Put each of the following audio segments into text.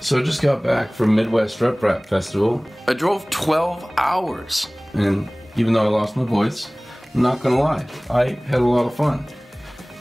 So I just got back from Midwest RepRap Festival, I drove 12 hours. and even though I lost my voice, I'm not gonna lie, I had a lot of fun.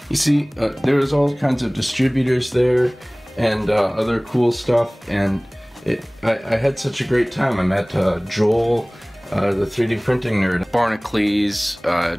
You see, uh, there was all kinds of distributors there and uh, other cool stuff, and it, I, I had such a great time. I met uh, Joel, uh, the 3D printing nerd, Barnacules, uh,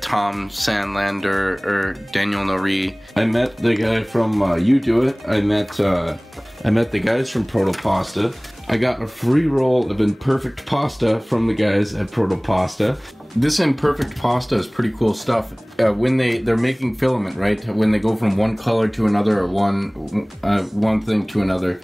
Tom Sanladerer, or Daniel Norée. I met the guy from uh, You Do It. I met uh, I met the guys from Protopasta. I got a free roll of imperfect pasta from the guys at Protopasta. This imperfect pasta is pretty cool stuff. Uh, when they they're making filament, right? When they go from one color to another or one uh, one thing to another,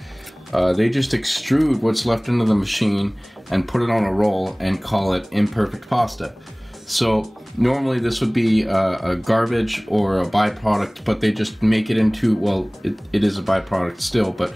uh, they just extrude what's left into the machine and put it on a roll and call it imperfect pasta. So normally this would be a, a garbage or a byproduct, but they just make it into, well, it, it is a byproduct still, but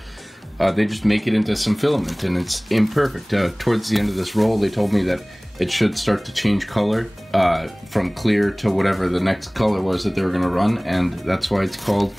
uh, they just make it into some filament and it's imperfect. Uh, towards the end of this roll, they told me that it should start to change color uh, from clear to whatever the next color was that they were gonna run, and that's why it's called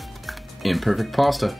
imperfect pasta.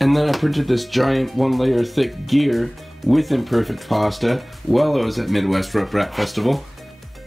And then I printed this giant one layer thick gear with imperfect pasta while I was at Midwest RepRap Festival.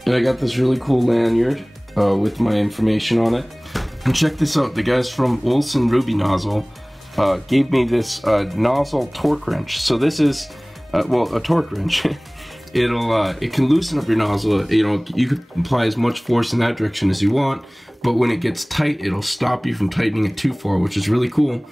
And I got this really cool lanyard uh, with my information on it. And check this out, the guys from Olsson Ruby Nozzle uh, gave me this uh, nozzle torque wrench. So this is, uh, well, a torque wrench. It'll, uh, it can loosen up your nozzle. You know, you could apply as much force in that direction as you want, but when it gets tight, it'll stop you from tightening it too far, which is really cool.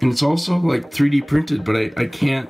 And it's also like 3D printed, but I, I can't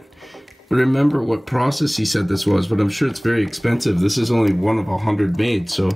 remember what process he said this was, but I'm sure it's very expensive. This is only one of a hundred made, so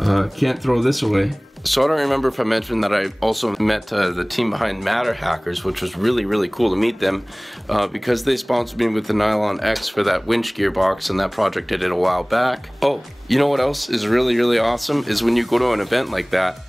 uh, can't throw this away. So I don't remember if I mentioned that I also met uh, the team behind MatterHackers, which was really, really cool to meet them uh, because they sponsored me with the NylonX for that winch gearbox and that project I did a while back. Oh, you know what else is really, really awesome is when you go to an event like that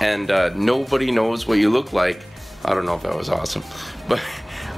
and uh, nobody knows what you look like. I don't know if that was awesome, but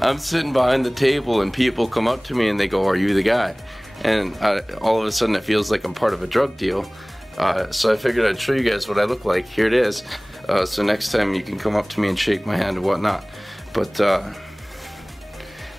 I'm sitting behind the table and people come up to me and they go, are you the guy? And uh, all of a sudden it feels like I'm part of a drug deal. Uh, so I figured I'd show you guys what I look like. Here it is. Uh, so next time you can come up to me and shake my hand and whatnot. But uh,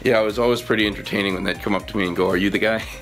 yeah, it was always pretty entertaining when they'd come up to me and go, "Are you the guy?"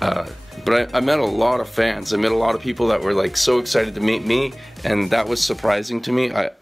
Uh, but I, I, met a lot of fans. I met a lot of people that were like so excited to meet me, and that was surprising to me. I,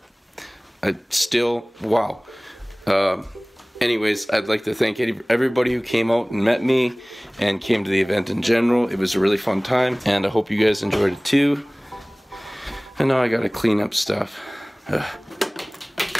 I still wow. Uh, anyways, I'd like to thank everybody who came out and met me and came to the event in general. It was a really fun time, and I hope you guys enjoyed it too. And now I gotta clean up stuff. Ugh.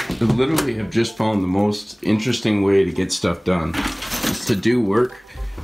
I literally have just found the most interesting way to get stuff done. Is to do work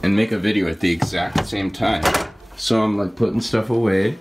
and make a video at the exact same time. So I'm like putting stuff away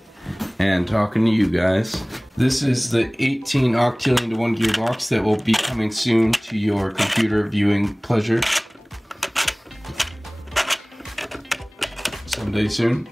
and talking to you guys. This is the 18 octillion to 1 gearbox that will be coming soon to your computer viewing pleasure. Someday soon.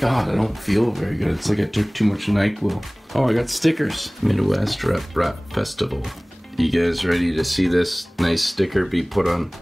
God, I don't feel very good. It's like I took too much NyQuil. Oh, I got stickers. Midwest Rep Rap Festival. You guys ready to see this nice sticker be put on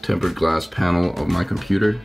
tempered glass panel of my computer?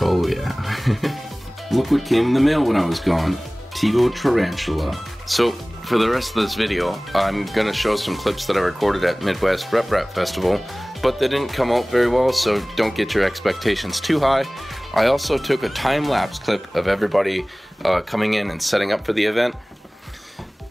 Oh yeah. Look what came in the mail when I was gone. Tevo Tarantula. So, for the rest of this video, I'm gonna show some clips that I recorded at Midwest RepRap Festival, but they didn't come out very well, so don't get your expectations too high. I also took a time-lapse clip of everybody uh, coming in and setting up for the event,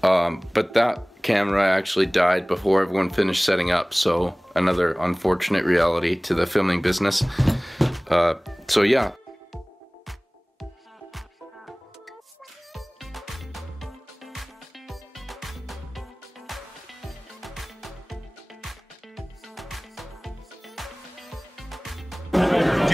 um, but that camera actually died before everyone finished setting up, so another unfortunate reality to the filming business. Uh, so yeah,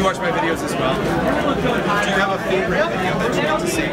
watch my videos as well? Do you have a favorite video that you like to see?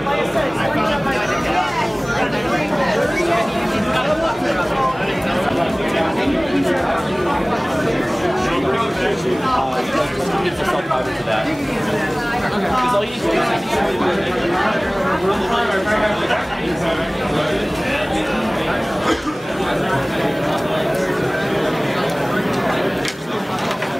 Need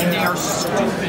and they are stupid.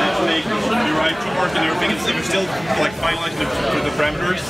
right torque and everything. It's, we're still like finalizing the, the parameters.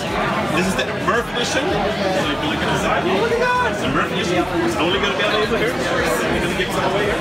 This is the Murph edition. So if you look at the side, oh, look at that. It's the Murph edition. It's only going to be available here. To give some away here.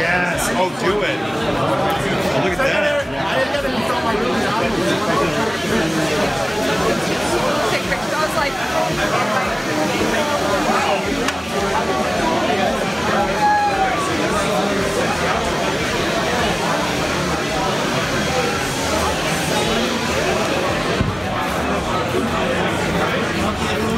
Yes. Oh, do it. Oh, look at that. Take pictures. I was like,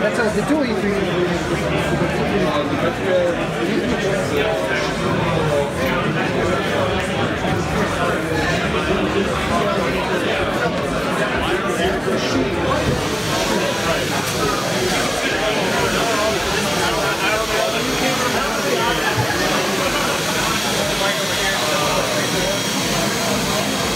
That's uh, the dually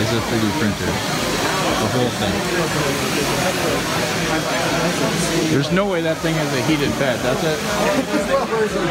It's a 3D printer. The whole thing. There's no way that thing has a heated bed, does it?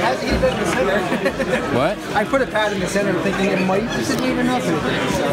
has heated in the center. What? I put a pad in the center thinking it might just heat enough. So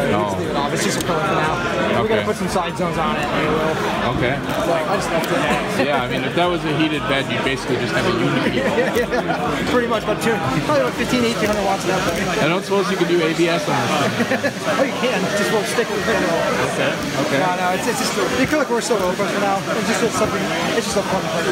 No. just leave it. It's just acrylic for now. We're Okay. gonna put some side zones on it. And we will. Okay. So I just left it. Yeah, I mean, if that was a heated bed, you'd basically just have a unit heat. yeah, pretty much about two, probably about 15, 1800 watts that thing. I don't suppose you could do ABS on this thing. Oh, you can. Just won't stick with it. Okay. Okay. No, no, it's, it's just the acrylic works so well for now. It's just it's something. It's just a fun part.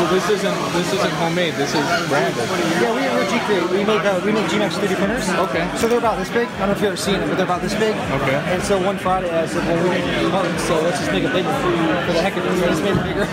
So this isn't this isn't homemade. This is branded. Yeah, we, we're gCreate. We make uh, we make Gmax 3D printers. Okay. So they're about this big. I don't know if you've ever seen it, but they're about this big. Okay. And so one Friday I said, well, we make parts, so let's just make a bigger for, for the heck of it. So let's make it bigger.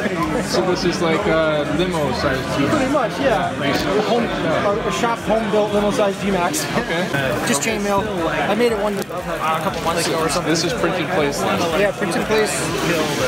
So this is like a limo size tube. Pretty much, yeah. A home, a, a shop home built limo size Gmax. Okay. Just chainmail. I made it one uh, a couple months ago or something. This is printed place. then. Yeah, print in place.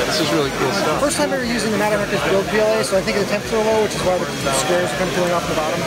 This is really cool stuff. First time ever using the MatterHackers build PLA, so I think the temps are low, which is why the squares are kind of peeling off the bottom.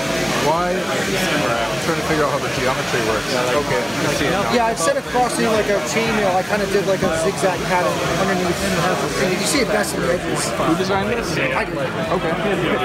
Why? I'm trying to figure out how the geometry works. Okay. Yeah, I see it now. Yeah, instead of crossing like a chainmail, I kind of did like a zigzag pattern underneath. Uh, and you see it best in the edges. Who designed this? I did. Okay.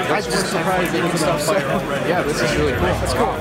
I was just surprised they did stuff. So. Yeah, this is really cool. That's cool.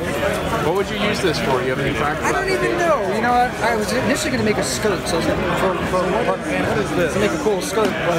What would you use this for? You have any I don't even know. You know, I, I was initially going to make a skirt, so I was going to for, for what is this? To make a cool skirt, but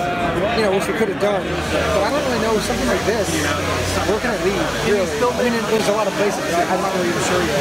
you know, which we could have done. But I don't really know something like this. Where can it lead? Really? I mean, there's a lot of places. I, I'm not really even sure yet,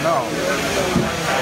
I.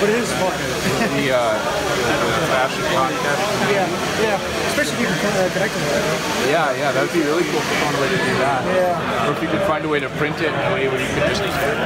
but it is fun. The, uh, the fashion podcast. yeah, yeah. Especially if you can uh, connect them with it. Yeah, yeah, that would be really cool to find a way to do that. Yeah. Or if you could find a way to print it in a way where you could just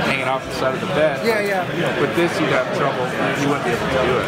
hang it off the side of the bed. Yeah, yeah. With this, you'd have trouble. You wouldn't be able to do it.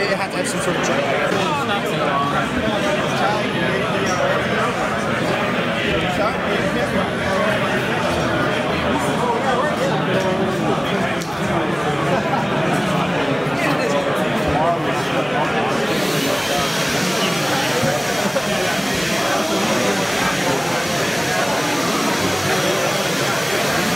It had to have some sort of joint. So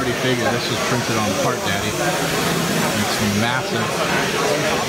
already figured this was printed on Part Daddy. It's massive.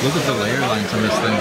Look at the layer lines on this thing.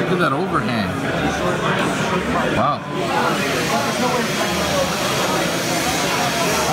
Look at that overhang. Wow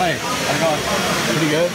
night. Pretty good.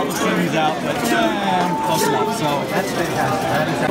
All the out, but uh, close enough. So that's fantastic.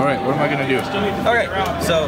All right, what am I gonna do? Okay, so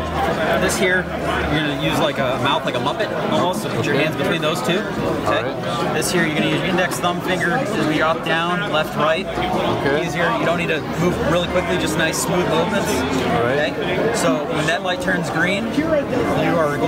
this here, you're gonna use like a mouth, like a muppet almost. So put your hands between those two. Okay. This here, you're gonna use your index thumb finger we up, down, left, right. Okay. Easier. You don't need to move really quickly. Just nice, smooth movements. right. Okay. So when that light turns green, you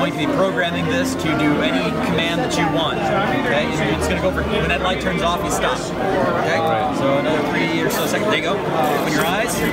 going to be programming this to do any command that you want. Okay. It's gonna go for when that light turns off, you stop. Okay. So another three or so seconds. There you go. Open your eyes. You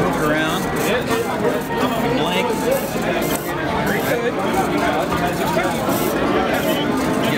move it around. You blink. Very good.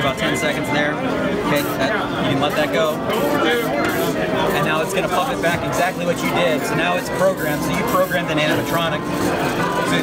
About 10 seconds there. Okay, that, you can let that go. And now it's going to pop it back exactly what you did. So now it's programmed. So you programmed an animatronic. So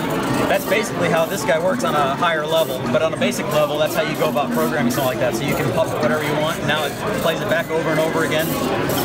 that's basically how this guy works on a higher level. But on a basic level, that's how you go about programming something like that. So you can puff it whatever you want. Now it plays it back over and over again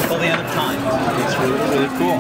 until the end of time. It's really, really cool.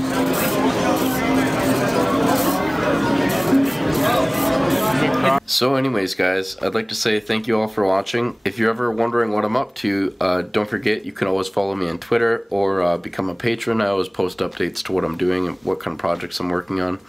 So anyways guys, I'd like to say thank you all for watching. If you're ever wondering what I'm up to, uh, don't forget you can always follow me on Twitter or uh, become a patron. I always post updates to what I'm doing and what kind of projects I'm working on.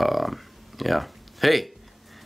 Um, yeah. Hey,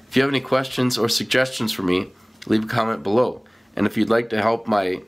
if you have any questions or suggestions for me, leave a comment below. And if you'd like to help my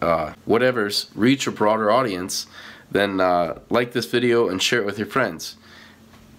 uh, whatever's reach a broader audience, then uh, like this video and share it with your friends.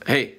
Hey,